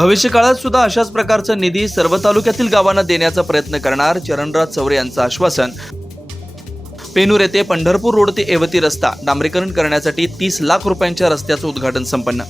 भविष्यकाळात सुद्धा अशाच प्रकारचा निधी सर्व तालुक्यातील गावांना देण्याचा प्रयत्न करणार चरणराज चौरे यांचं आश्वासन. पेनूर येथे पंढरपूर रोड ते एवती रस्ता डांबरीकरण करण्यासाठी तीस लाख रुपयांच्या रस्त्याचं उद्घाटन संपन्न.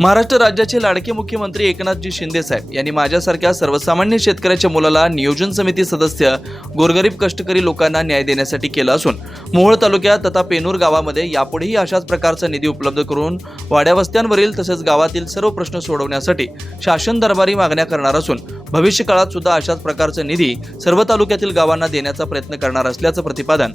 महाराष्ट्र राज्याचे लाडके मुख्यमंत्री एकनाथजी शिंदे साहेब यांनी माझ्यासारख्या सर्वसामान्य शेतकऱ्याच्या मुलाला नियोजन समिती सदस्य गोरगरीब कष्टकरी लोकांना न्याय देण्यासाठी केलं असून मोहोळ तालुक्यात तथा पेनूर गावामध्ये यापुढेही अशाच प्रकारचा निधी उपलब्ध करून वाड्यावस्त्यांवरील तसेच गावातील सर्व प्रश्न सोडवण्यासाठी शासन दरबारी मागण्या करणार असून भविष्य काळात सुद्धा अशाच प्रकारचा निधी सर्व तालुक्यातील गावांना देण्याचा प्रयत्न करणार असल्याचं प्रतिपादन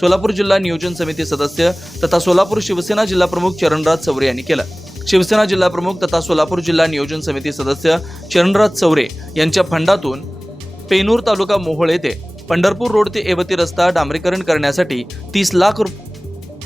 सोलापूर जिल्हा नियोजन समिती सदस्य तथा सोलापूर शिवसेना जिल्हा प्रमुख चरणराज चौरे यांनी केलं. शिवसेना जिल्हा प्रमुख तथा सोलापूर जिल्हा नियोजन समिती सदस्य चरणराज चौरे यांच्या फंडातून पेनूर तालुका मोहोळ येथे पंढरपूर रोड ते एवती रस्ता डांबरीकरण करण्यासाठी तीस लाख रुप-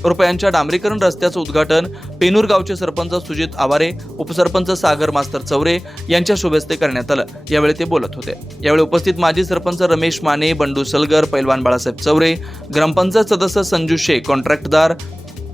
रुपयांच्या डांबरीकरण रस्त्याचं उद्घाटन पेनूर गावचे सरपंच सुजित आवारे उपसरपंच सागर मास्तर चौरे यांच्या शुभेस्ते करण्यात आलं. यावेळी ते बोलत होते. यावेळी उपस्थित माजी सरपंच रमेश माने बंडू सलगर पैलवान बाळासाहेब चौरे ग्रामपंचायत सदस्य संजू शेख कॉन्ट्रॅक्टदार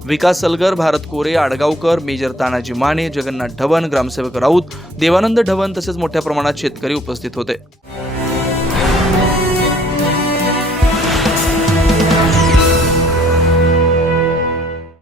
विकास सलगर भारत कोरे आडगावकर मेजर तानाजी माने जगन्नाथ ढवण ग्रामसेवक राऊत देवानंद ढवण तसेच मोठ्या प्रमाणात शेतकरी उपस्थित होते.